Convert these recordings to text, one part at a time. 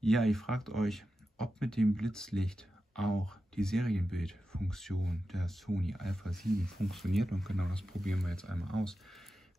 Ja, ihr fragt euch, ob mit dem Blitzlicht auch die Serienbildfunktion der Sony Alpha 7 funktioniert und genau das probieren wir jetzt einmal aus.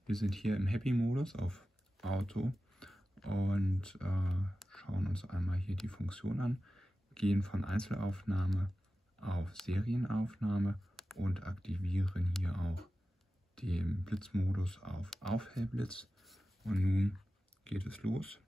Wir sind hier im Happy-Modus auf Auto und äh, schauen uns einmal hier die Funktion an, gehen von Einzelaufnahme auf Serienaufnahme und aktivieren hier auch den Blitzmodus auf Aufhellblitz. Und nun geht es los.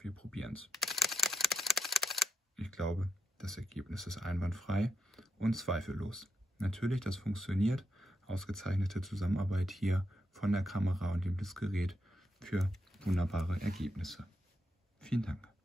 Wir probieren es. Ich glaube, das Ergebnis ist einwandfrei und zweifellos. Natürlich, das funktioniert. Ausgezeichnete Zusammenarbeit hier von der Kamera und dem Blitzgerät für wunderbare Ergebnisse. Vielen Dank.